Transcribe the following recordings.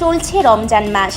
চলছে রমজান মাস।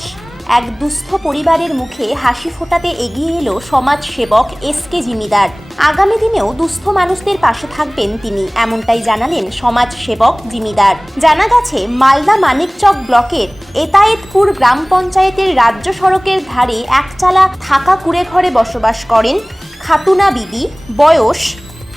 এক দুস্থ পরিবারের মুখে হাসি ফোটাতে এগিয়ে এলো সমাজ সেবক এস কে জিমিদার। আগামী দিনেও দুস্থ মানুষদের পাশে থাকবেন তিনি, এমনটাই জানালেন সমাজ সেবক জিমিদার। জানা গেছে, মালদা মানিকচক ব্লকের এতায়েতপুর গ্রাম পঞ্চায়েতের রাজ্য সড়কের ধারে একচালা থাকা কুড়ে ঘরে বসবাস করেন খাতুনা বিবি, বয়স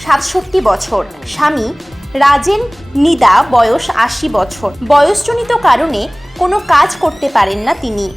সাতষট্টি বছর। স্বামী রাজেন নিদা, বয়স আশি বছর। বয়সজনিত কারণে কোনো কাজ করতে পারেন না তিনি।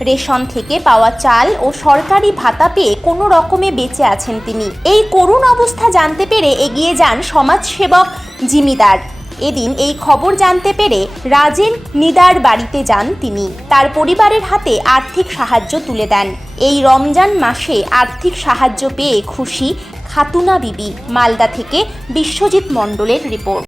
রেশন থেকে পাওয়া চাল ও সরকারি ভাতা পেয়ে কোনো রকমে বেঁচে আছেন তিনি। এই করুণ অবস্থা জানতে পেরে এগিয়ে যান সমাজসেবক জিমিদার। এদিন এই খবর জানতে পেরে রাজেন নিদার বাড়িতে যান তিনি। তার পরিবারের হাতে আর্থিক সাহায্য তুলে দেন। এই রমজান মাসে আর্থিক সাহায্য পেয়ে খুশি খাতুনা বিবি মালদা থেকে বিশ্বজিৎ মণ্ডলের রিপোর্ট।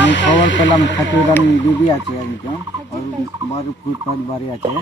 আমি খবর পেলাম খাতুরাম দিদি আছে একজন ওর বাড়ি ফুটপাথ বাড়ি আছে।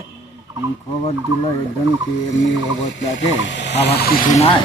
আমি খবর দিল একজন কি এমনি অবস্থা আছে খাবার কিছু নাই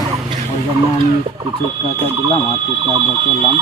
ওই জন্য আমি কিছু টাকা দিলাম আর্থিক সাহায্য করলাম।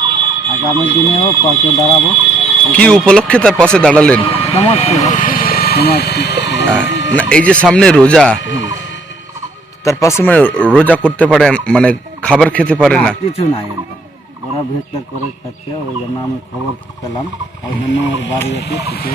আগামী দিনেও পাশে দাঁড়াবো। কি উপলক্ষে তার পাশে দাঁড়ালেন? সমাজ সমাজ আহ, না এই যে সামনে রোজা তার পাশে মানে রোজা করতে পারে মানে খাবার খেতে পারে না কিছু নাই একদম ওরা ভিক্ষা করে খাচ্ছে ওই জন্য আমি খবর পেলাম। ওই জন্য ওর বাড়ি এসে কিছু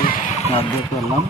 সাহায্য করলাম।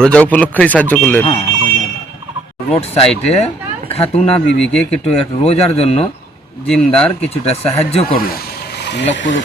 রোজা উপলক্ষেই সাহায্য করলেন? হ্যাঁ রোজা। রোড সাইডে খাতুনা বিবিকে কিছু এক রোজার জন্য জিমদার কিছুটা সাহায্য করল।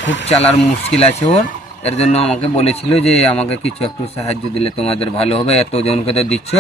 খুব চালার মুশকিল আছে ওর। এর জন্য আমাকে বলেছিল যে আমাকে কিছু একটু সাহায্য দিলে তোমাদের ভালো হবে এতজনকে তো দিচ্ছ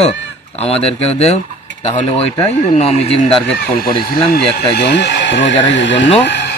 আমাদেরকেও দেও। তাহলে ওইটাই জন্য আমি জিমদারকে কল করেছিলাম যে একটা জন রোজার জন্য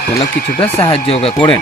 ওগুলো কিছুটা সাহায্য ওকে করেন।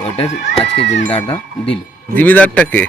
ওইটা আজকে জিমদারটা দিল। জিমিদারটাকে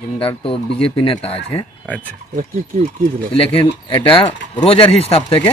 জিমদার তো বিজেপি নেতা আছে। আচ্ছা। কি কি কি দিল? লেকিন এটা রোজার হিসাব থেকে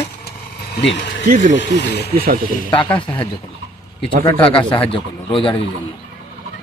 দিল। কি দিল কি দিল? কি সাহায্য করল? টাকা সাহায্য করল। কিছুটা টাকা সাহায্য করল। রোজার জন্য।